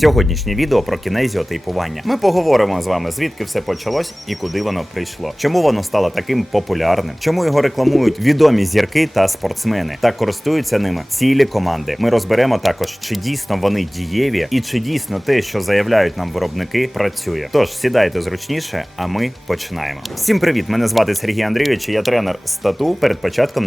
Сьогоднішнє відео про кінезіотейпування. Ми поговоримо з вами, звідки все почалось і куди воно прийшло. Чому воно стало таким популярним? Чому його рекламують відомі зірки та спортсмени та користуються ними цілі команди. Ми розберемо також, чи дійсно вони дієві і чи дійсно те, що заявляють нам виробники, працює. Тож сідайте зручніше, а ми починаємо. Всім привіт! Мене звати Сергій Андрійович. Я тренер стату. Перед початком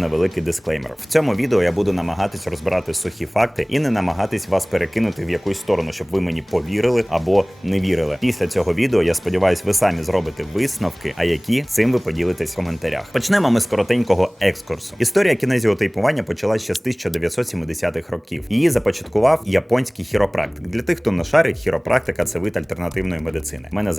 невеликий дисклеймер. В цьому відео я буду намагатись розбирати сухі факти і не намагатись вас перекинути в якусь сторону, щоб ви мені повірили або не вірили. Після цього відео я сподіваюся, ви самі зробите висновки, а які цим ви поділитесь в коментарях. Почнемо ми з коротенького екскурсу. Історія кінезіотейпування почалася ще з 1970-х років. Її започаткував японський хіропрактик. Для тих, хто не шарить, хіропрактика це вид альтернативної медицини. У мене з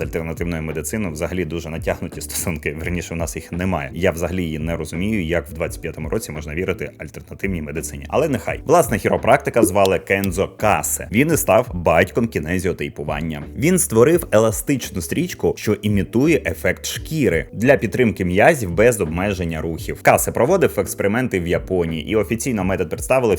альтернативною медициною взагалі дуже натягнуті стосунки. Верніше, у нас їх немає. Я взагалі її не розумію, як в 25-му році можна вірити альтернативній медицині. Але нехай власне хіропрактика звали Кензо Касе. Він і став батьком кінезіотейпування. Він створив еластичну стрічку, що імітує ефект шкіри для підтримки м'язів без обмеження рухів. Касе проводив експерименти в Японії, і офіційно метод представили в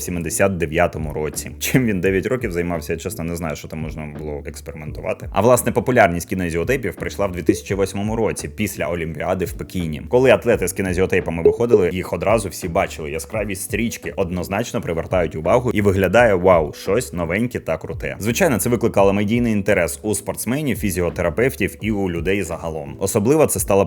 79-му році. Чим він 9 років займався, я чесно не знаю, що там можна було експериментувати. А власне популярність кінезіотейпів прийшла в 2008 році після Олімпіади в Пекіні. Коли атлети з кінезіотейпами виходили, їх одразу всі бачили. Яскраві стрічки однозначно привертають увагу і виглядає вау, щось новеньке та круте. Звичайно, це викликало медійний інтерес у спортсменів, фізіотерапевтів і у людей загалом. Особливо це стало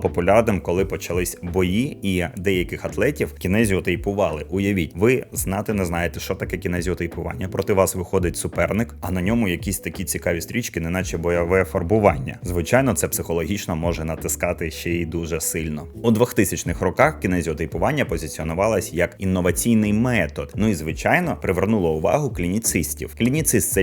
популярним, коли почались бої, і деяких атлетів кінезіотейпували. Уявіть, ви знати не знаєте, що таке кінезіотейпування. Проти вас виходить суперник, а на ньому якісь такі цікаві стрічки, неначе бойове фарбування. Звичайно, це психологічно може натискати ще й дуже сильно. У 2000-х роках кінезіотейпування позиціонувалось як інноваційний метод. Ну і звичайно привернуло увагу клініцистів. Клініцист це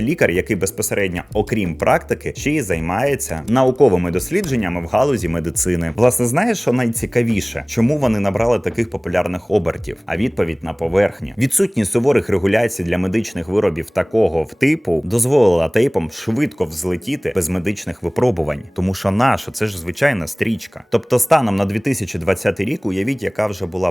лікар, який безпосередньо, окрім практики, ще й займається науковими дослідженнями в галузі медицини. Власне, знаєш, що найцікавіше, чому вони набрали таких популярних обертів? А відповідь на поверхні. Відсутність суворих регуляцій для медичних виробів такого в типу дозволила тейпам швидко взлетіти без медичних випробувань, тому що наша це ж звичайна стрічка. Тобто, станом на 2020 рік, уявіть, яка вже була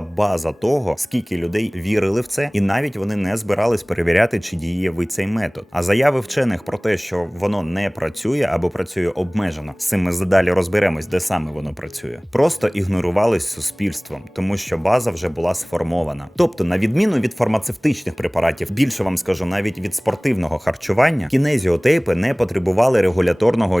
база того, скільки людей вірили в це, і навіть вони не збирались перевіряти, чи дієвий цей метод. А заяви вчених про те, що воно не працює або працює обмежено, з цим ми задалі розберемось, де саме воно працює. Просто ігнорувались суспільством, тому що база вже була сформована. Тобто, на відміну від фармацевтичних препаратів, більше вам скажу, навіть від спортивного харчування, кінезіотейпи не потребували регуляторного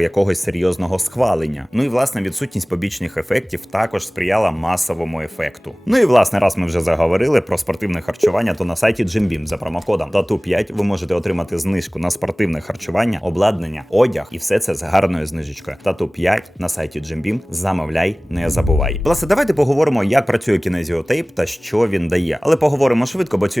якогось серйозного схвалення. Ну і власне відсутність побічних ефектів також сприяла масовому ефекту. Ну і власне, раз ми вже заговорили про спортивне харчування, то на сайті JimBeam за промокодом TATU5 ви можете отримати знижку на спортивне харчування, обладнання, одяг і все це з гарною знижечкою. TATU5 на сайті JimBeam. Замовляй, не забувай. Власне, давайте поговоримо, як працює кінезіотейп та що він дає. Але поговоримо швидко, бо цю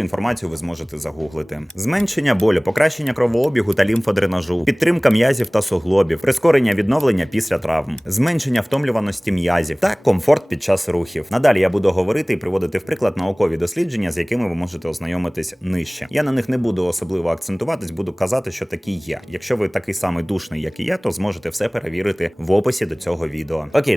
інформацію ви зможете загуглити. Зменшення болю, покращення кровообігу та лімфодренажу, підтримка м'язів та суглобів, прискорення відновлення після травм, зменшення втомлюваності м'язів та комфорт під час рухів. Надалі я буду говорити і приводити в приклад наукові дослідження, з якими ви можете ознайомитись нижче. Я на них не буду особливо акцентуватись, буду казати, що такі є. Якщо ви такий самий душний, як і я, то зможете все перевірити в описі до цього відео. Окей,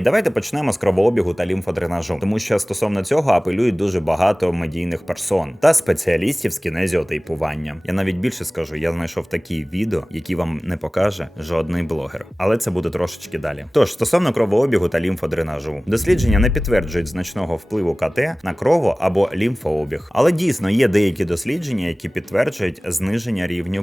давайте почнемо з кровообігу та лімфодренажу, тому що стосовно цього апелюють дуже багато медійних персон та спеціалістів з кінезіотейпування. Я навіть більше скажу, я знайшов такі відео, які вам не покаже жодний блогер, але це буде трошечки далі. Тож стосовно кровообігу та лімфодренажу, дослідження не підтверджують значного впливу КТ на крово або лімфообіг, але дійсно є деякі дослідження, які підтверджують зниження рівню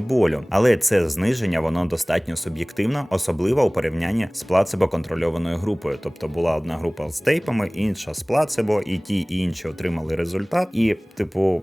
болю, але це зниження воно достатньо суб'єктивно, особливо у порівнянні з плацебо-контрольованою групою. Тобто була одна група з тейпами, інша з плацебо, і ті і інші отримали результат, і типу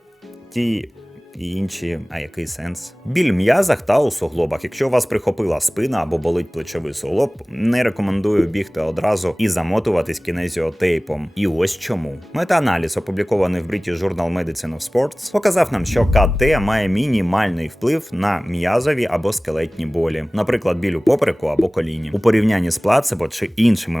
ті. І інші, а який сенс? Біль м'язах та у суглобах. Якщо у вас прихопила спина або болить плечовий суглоб, не рекомендую бігти одразу і замотуватись кінезіотейпом. І ось чому. Мета-аналіз, опублікований в British Journal Medicine of Sports, показав нам, що КТ має мінімальний вплив на м'язові або скелетні болі, наприклад, біль у попереку або коліні, у порівнянні з плацебо чи іншими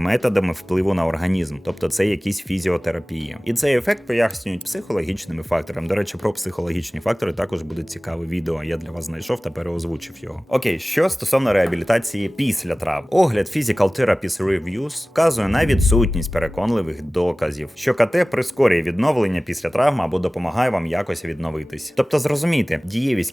методами впливу на організм, тобто це якісь фізіотерапії. І цей ефект пояснюють психологічними факторами. До речі, про психологічні фактори фактору також буде цікаве відео. Я для вас знайшов та переозвучив його. Окей, що стосовно реабілітації після травм, огляд Physical Therapist Reviews вказує на відсутність переконливих доказів, що КТ прискорює відновлення після травм або допомагає вам якось відновитись. Тобто, зрозумійте, дієвість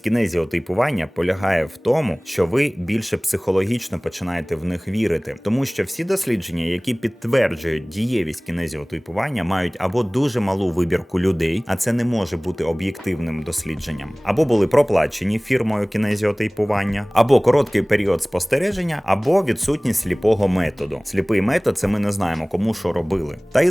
кінезіотипування полягає в тому, що ви більше психологічно починаєте в них вірити, тому що всі дослідження, які підтверджують дієвість кінезіотипування, мають або дуже малу вибірку людей, а це не може бути об'єктивним дослідженням, або були проплачені фірмою кінезіотипування, або короткий період спостереження, або відсутність сліпого методу. Сліпий метод це ми не знаємо, кому що робили. Та і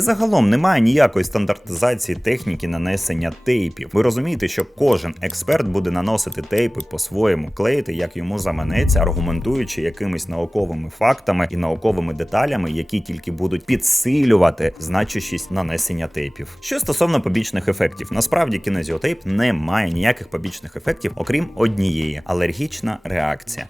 загалом немає ніякої стандартизації техніки нанесення тейпів. Ви розумієте, що кожен експерт буде наносити тейпи по-своєму, клеїти, як йому заманеться, аргументуючи якимись науковими фактами і науковими деталями, які тільки будуть підсилювати значущість нанесення тейпів. Що стосовно побічних ефектів, насправді кінезіотейп не має ніяких побічних ефектів, окрім однієї алергічна реакція.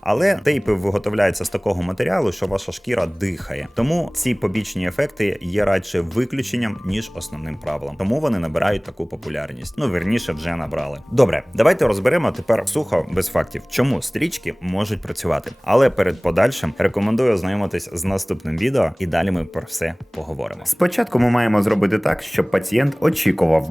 Але тейпи виготовляються з такого матеріалу, що ваша шкіра дихає. Тому ці побічні ефекти є радше виключенням ніж основним правилом. Тому вони набирають таку популярність. Ну верніше вже набрали. Добре, давайте розберемо тепер сухо без фактів, чому стрічки можуть працювати. Але перед подальшим рекомендую ознайомитись з наступним відео, і далі ми про все поговоримо. Спочатку ми маємо зробити так, щоб пацієнт очікував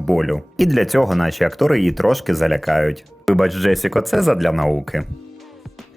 болю, і для цього наші актори її трошки залякають. Вибач, Джесіко, це задля науки.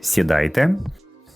Сідайте.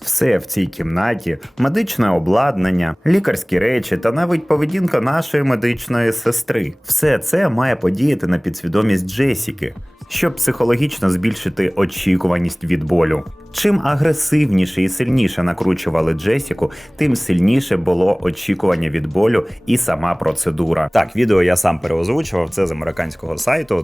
Все в цій кімнаті, медичне обладнання, лікарські речі та навіть поведінка нашої медичної сестри. Все це має подіяти на підсвідомість Джесіки, щоб психологічно збільшити очікуваність від болю. Чим агресивніше і сильніше накручували Джесіку, тим сильніше було очікування від болю і сама процедура. Так, відео я сам переозвучував, це з американського сайту,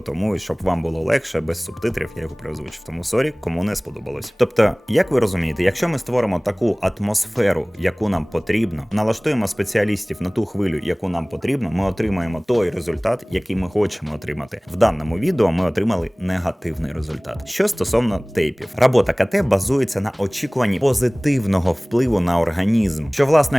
тому щоб вам було легше без субтитрів, я його переозвучив. Тому сорі, кому не сподобалось. Тобто, як ви розумієте, якщо ми створимо таку атмосферу, яку нам потрібно, налаштуємо спеціалістів на ту хвилю, яку нам потрібно, ми отримаємо той результат, який ми хочемо отримати. В даному відео ми отримали негативний результат. Що стосовно тейпів, робота КТ базується на очікуванні позитивного впливу на організм, що власне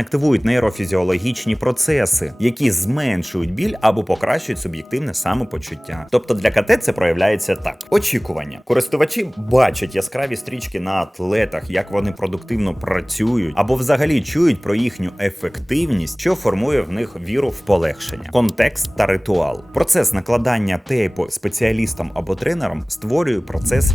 активують нейрофізіологічні процеси, які зменшують біль або покращують суб'єктивне самопочуття. Тобто для КТ це проявляється так: очікування. Користувачі бачать яскраві стрічки на атлетах, як вони продуктивно працюють, або взагалі чують про їхню ефективність, що формує в них віру в полегшення, контекст та ритуал. Процес накладання тейпу спеціалістам або тренерам створює процес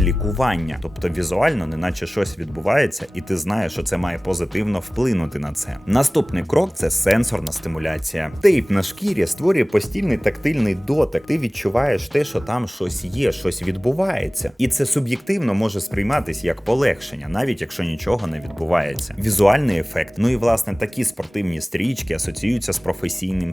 лікування, тобто візуально, неначе щось відбувається, і ти знаєш, що це має позитивно вплинути на це. Наступний крок це сенсорна стимуляція. Тейп на шкірі створює постійний тактильний дотик. Ти відчуваєш те, що там щось є, щось відбувається, і це суб'єктивно може сприйматись як полегшення, навіть якщо нічого не відбувається. Візуальний ефект. Ну і власне такі спортивні стрічки асоціюються з професійним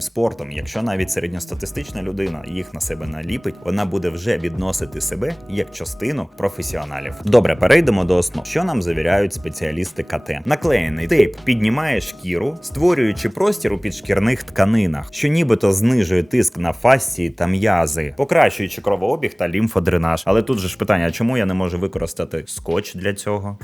спортом. Якщо навіть середньостатистична людина їх на себе наліпить, вона буде вже відносити себе як частину професіоналів. Добре, перейдемо до основ. Що нам завіряють спеціалісти КТ? Наклеєний тейп піднімає шкіру, створюючи простір у підшкірних тканинах, що нібито знижує тиск на фасції та м'язи, покращуючи кровообіг та лімфодренаж. Але тут же ж питання, чому я не можу використати скотч для цього?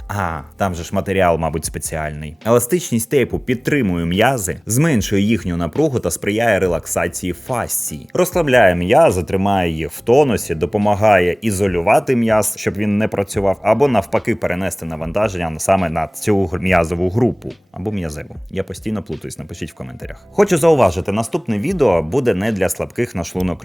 А, там же ж матеріал, мабуть, спеціальний. Еластичність тейпу підтримує м'язи, зменшує їхню напругу та сприяє релаксації фасції. Розслабляє м'язи, тримає їх в тонусі, допомагає ізолювати м'яз, щоб він не працював, або навпаки перенести навантаження саме на цю м'язову групу або м'язеву. Я постійно плутаюсь, напишіть в коментарях. Хочу зауважити, наступне відео буде не для слабких на шлунок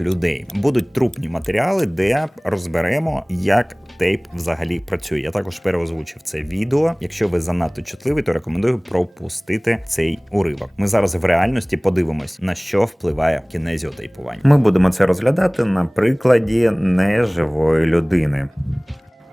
людей. Будуть трупні матеріали, де розберемо, як тейп взагалі працює. Я також переозвучив це відео. Якщо ви занадто чутливий, то рекомендую пропустити цей уривок. Ми зараз в реальності подивимось, на що впливає кінезіотейпування. Ми будемо це розглядати на прикладі неживої людини.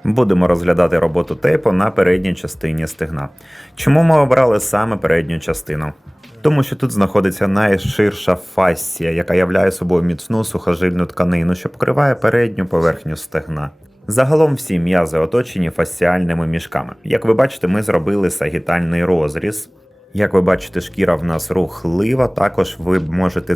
Будемо розглядати роботу тейпу на передній частині стегна. Чому ми обрали саме передню частину? Тому що тут знаходиться найширша фасція, яка являє собою міцну сухожильну тканину, що покриває передню поверхню стегна. Загалом всі м'язи оточені фасціальними мішками. Як ви бачите, ми зробили сагітальний розріз. Як ви бачите, шкіра в нас рухлива, також ви можете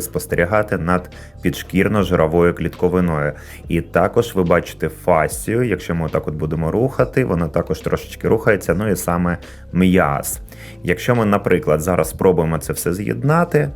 спостерігати над підшкірно-жировою клітковиною. І також ви бачите фасцію, якщо ми отак от будемо рухати, вона також трошечки рухається, ну і саме м'яз. Якщо ми, наприклад, зараз спробуємо це все з'єднати,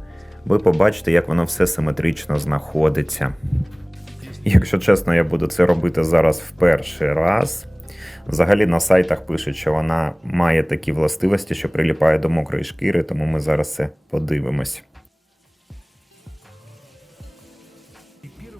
ви побачите, як воно все симетрично знаходиться. Якщо чесно, я буду це робити зараз в перший раз. Взагалі на сайтах пишуть, що вона має такі властивості, що приліпає до мокрої шкіри, тому ми зараз це подивимось.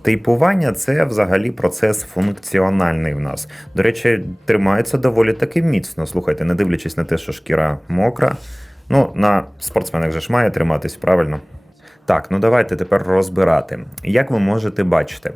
Тейпування це взагалі процес функціональний в нас. До речі, тримається доволі таки міцно. Слухайте, не дивлячись на те, що шкіра мокра. Ну, на спортсменах же ж має триматись, правильно? Так, ну давайте тепер розбирати. Як ви можете бачити,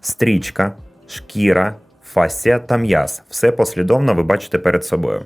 стрічка, шкіра, фасія та м'яз. Все послідовно ви бачите перед собою.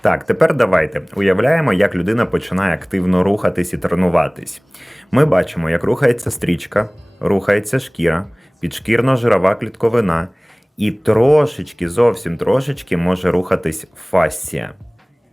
Так, тепер давайте уявляємо, як людина починає активно рухатись і тренуватись. Ми бачимо, як рухається стрічка, рухається шкіра, підшкірно-жирова клітковина, і трошечки, зовсім трошечки може рухатись фасія.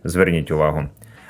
Зверніть увагу.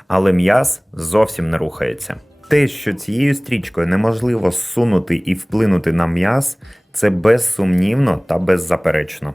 Але м'яз зовсім не рухається. Те, що цією стрічкою неможливо зсунути і вплинути на м'яз, це безсумнівно та беззаперечно.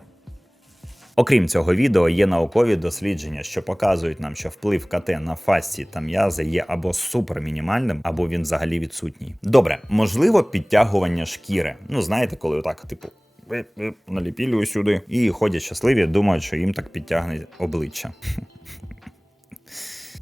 Окрім цього відео, є наукові дослідження, що показують нам, що вплив КТ на фасці та м'язи є або супермінімальним, або він взагалі відсутній. Добре, можливо, підтягування шкіри. Ну, знаєте, коли отак, типу. вип-вип, Наліпілюю сюди і ходять щасливі, думають, що їм так підтягне обличчя.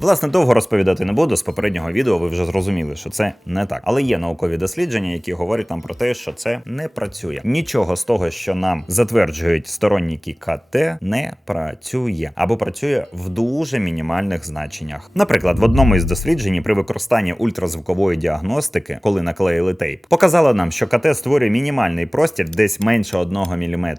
Власне, довго розповідати не буду. З попереднього відео ви вже зрозуміли, що це не так. Але є наукові дослідження, які говорять нам про те, що це не працює. Нічого з того, що нам затверджують сторонники КТ, не працює або працює в дуже мінімальних значеннях. Наприклад, в одному із досліджень при використанні ультразвукової діагностики, коли наклеїли тейп, показало нам, що КТ створює мінімальний простір десь менше 1 мм.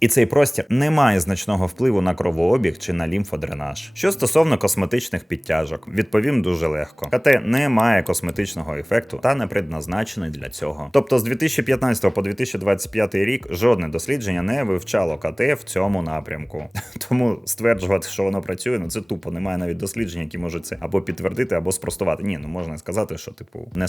І цей простір не має значного впливу на кровообіг чи на лімфодренаж. Що стосовно косметичних підтяжок, відповім дуже легко. КТ не має косметичного ефекту та не предназначений для цього. Тобто з 2015 по 2025 рік жодне дослідження не вивчало КТ в цьому напрямку. Тому стверджувати, що воно працює, ну це тупо. Немає навіть досліджень, які можуть це або підтвердити, або спростувати. Ні, ну можна сказати, що типу не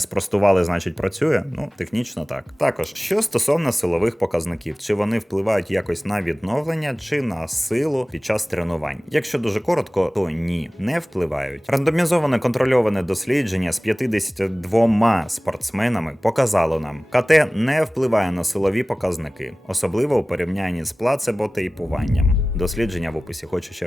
спростували, значить працює. Ну технічно так. Також що стосовно силових показників, чи вони впливають якось на відновлення чи на силу під час тренувань. Якщо дуже коротко, то ні, не впливають. Рандомізоване контрольоване дослідження з 52 спортсменами показало нам, КТ не впливає на силові показники, особливо у порівнянні з плацебо тейпуванням. Дослідження в описі хочу ще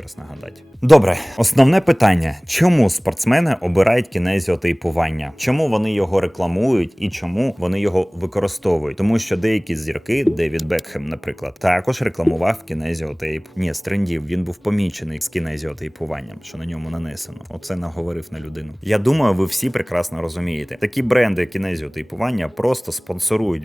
раз нагадати. Добре, основне питання: чому спортсмени обирають кінезіотейпування? Чому вони його рекламують і чому вони його використовують? Тому що деякі зірки, Девід Бекхем, наприклад, також рекламував кінезіотейп. Ні, з він був помічений з кінезіотейпуванням, що на ньому нанесено. Оце наговорив на людину. Я думаю, ви всі прекрасно розумієте. Такі бренди кінезіотейпування просто спонсорують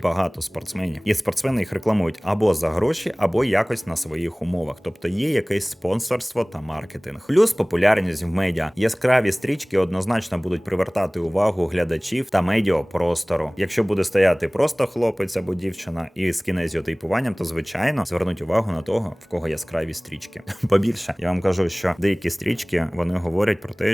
багато спортсменів, і спортсмени їх рекламують або за гроші, або якось на своїх умовах. Тобто є якесь спонсорство та маркетинг. Плюс популярність в медіа. Яскраві стрічки однозначно будуть привертати увагу глядачів та медіапростору. Якщо буде стояти просто хлопець або дівчина із кінезіотейпуванням, то звичайно звернуть увагу на того, в кого яскраві стрічки. Побільше я вам кажу, що деякі стрічки вони говорять про те,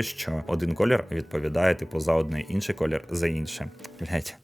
що один колір відповідає типу за одне, інший колір за інше. Блять.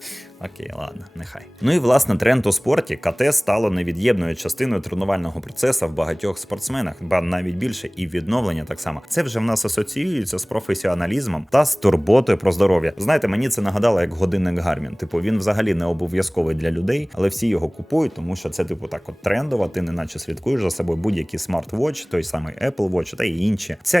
Окей, ладно, нехай. Ну і власне тренд у спорті КТ стало невід'ємною частиною тренувального процесу в багатьох спортсменах, ба навіть більше і відновлення так само. Це вже в нас асоціюється з професіоналізмом та з турботою про здоров'я. Знаєте, мені це нагадало як годинник Гармін. Типу, він взагалі не обов'язковий для людей, але всі його купують, тому що це, типу, так от трендово, ти неначе слідкуєш за собою будь-який смарт-вотч, той самий Apple Watch та й інші. Ця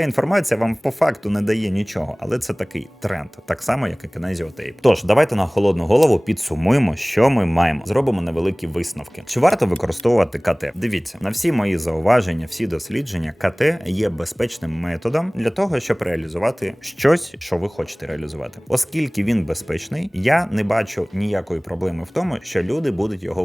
інформація вам по факту не дає нічого, але це такий тренд, так само як і Kinesio Тож, давайте на холодну голову підсумуємо, що ми маємо. Зробимо невеликі висновки. Чи варто використовувати КТ? Дивіться, на всі мої зауваження, всі дослідження, КТ є безпечним методом для того, щоб реалізувати щось, що ви хочете реалізувати. Оскільки він безпечний, я не бачу ніякої проблеми в тому, що люди будуть його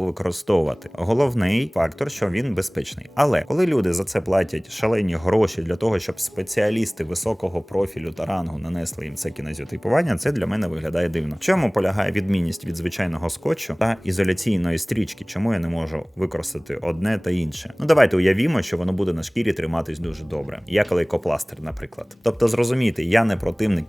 використовувати. Головний фактор, що він безпечний. Але коли люди за це платять шалені гроші для того, щоб спеціалісти високого профілю та рангу нанесли їм це кінезіотипування, це для мене виглядає дивно. В чому полягає відмінність від звичайного скотчу та ізоляційної стрічки? Чому я не можу використати одне та інше? Ну давайте уявімо, що воно буде на шкірі триматись дуже добре, як лейкопластир, наприклад. Тобто, зрозумійте, я не противник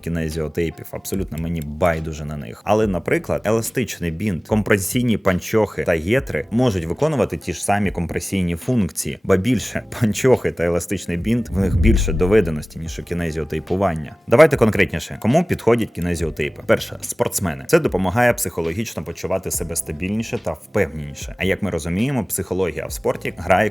кінезіотейпів, абсолютно мені байдуже на них. Але, наприклад, еластичний бінт, компресійні панчохи та гетри можуть виконувати ті ж самі компресійні функції, ба більше панчохи та еластичний бінт в них більше доведеності, ніж у кінезіотейпування. Давайте конкретніше, кому підходять кінезіотейпи. Перше, спортсмени. Це допомагає психологічно психологічно почувати себе стабільніше та впевненіше. А як ми розуміємо, психологія в спорті грає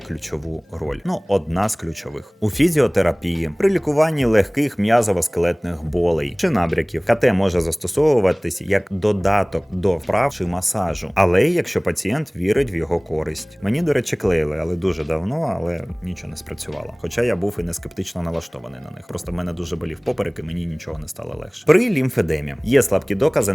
ключову роль. Ну, одна з ключових у фізіотерапії, при лікуванні легких м'язово-скелетних болей чи набряків. КТ може застосовуватись як додаток до вправ чи масажу, але якщо пацієнт вірить в його користь. Мені, до речі, клеїли, але дуже давно, але нічого не спрацювало. Хоча я був і не скептично налаштований на них. Просто в мене дуже болів поперек, і мені нічого не стало легше. При лімфедемі є слабкі докази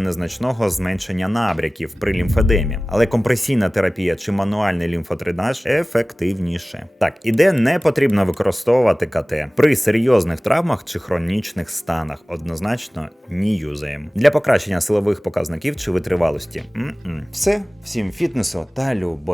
незначного зменшення набряків при лімфедемі, але компресійна терапія чи мануальний лімфодренаж ефективніше. Так, і де не потрібно використовувати КТ при серйозних травмах чи хронічних станах. Однозначно ні юзаєм. Для покращення силових показників чи витривалості. М-м. Все, всім фітнесу та любові.